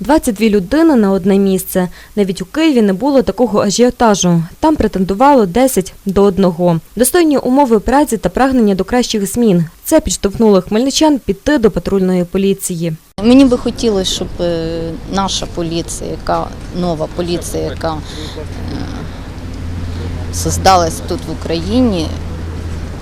22 людини на одне місце. Навіть у Києві не було такого ажіотажу. Там претендувало 10 до 1. Достойні умови праці та прагнення до кращих змін. Це підштовхнуло хмельничан піти до патрульної поліції. Мені би хотілося, щоб е, наша поліція, яка нова поліція, яка е, создалась тут в Україні,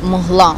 могла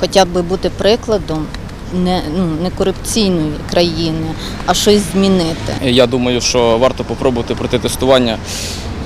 хоча б бути прикладом не, ну, не корупційної країни, а щось змінити. Я думаю, що варто попробувати пройти тестування,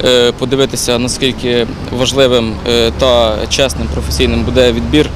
е, подивитися, наскільки важливим е, та чесним професійним буде відбір,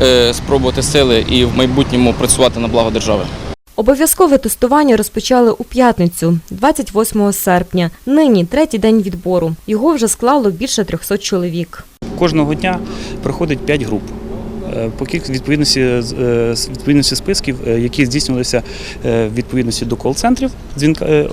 е, спробувати сили і в майбутньому працювати на благо держави. Обов'язкове тестування розпочали у п'ятницю, 28 серпня. Нині третій день відбору. Його вже склало більше 300 чоловік. Кожного дня проходить 5 груп. Е, По відповідності з- е, відповідності списків, е, які здійснювалися е, в відповідності до кол-центрів е,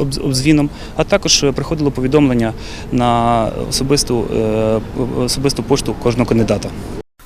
а також е, приходило повідомлення на особисту, е, особисту пошту кожного кандидата.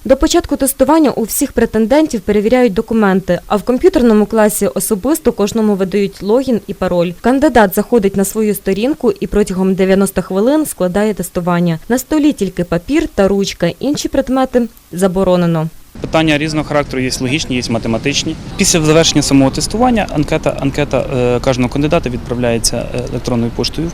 До початку тестування у всіх претендентів перевіряють документи, а в комп'ютерному класі особисто кожному видають логін і пароль. Кандидат заходить на свою сторінку і протягом 90 хвилин складає тестування. На столі тільки папір та ручка, інші предмети заборонено. Питання різного характеру є логічні, є математичні. Після завершення самого тестування анкета, анкета е, кожного кандидата відправляється е, електронною поштою в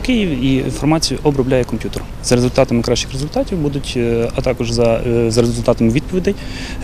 Київ і інформацію обробляє комп'ютер. За результатами кращих результатів будуть, е, а також за, за результатами відповідей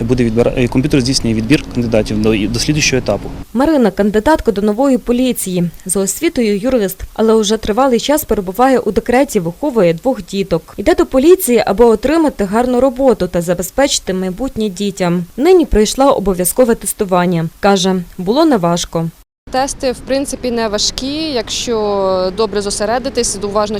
буде відбира... е, комп'ютер здійснює відбір кандидатів до, до слідуючого етапу. Марина кандидатка до нової поліції. За освітою юрист, але уже тривалий час перебуває у декреті, виховує двох діток. Йде до поліції, аби отримати гарну роботу та забезпечити майбутнє дітям. Нині пройшла обов'язкове тестування. Каже, було неважко. Тести, в принципі, не важкі. Якщо добре зосередитись, уважно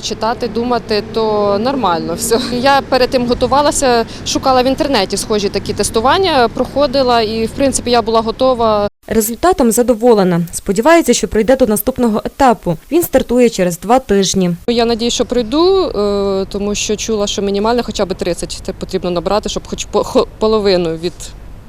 читати, думати, то нормально все. Я перед тим готувалася, шукала в інтернеті схожі такі тестування, проходила, і в принципі я була готова. Результатом задоволена. Сподівається, що прийде до наступного етапу. Він стартує через два тижні. Я надію, що пройду, е, тому що чула, що мінімально хоча б 30 це потрібно набрати, щоб хоч по- половину від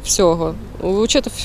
всього.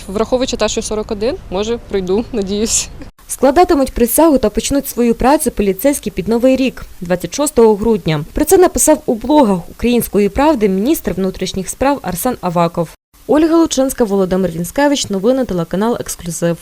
Враховуючи те, що 41, може пройду, надіюсь. Складатимуть присягу та почнуть свою працю поліцейські під новий рік, 26 грудня. Про це написав у блогах Української правди міністр внутрішніх справ Арсен Аваков. Ольга Лучинська, Володимир Вінськевич. Новини телеканал Ексклюзив.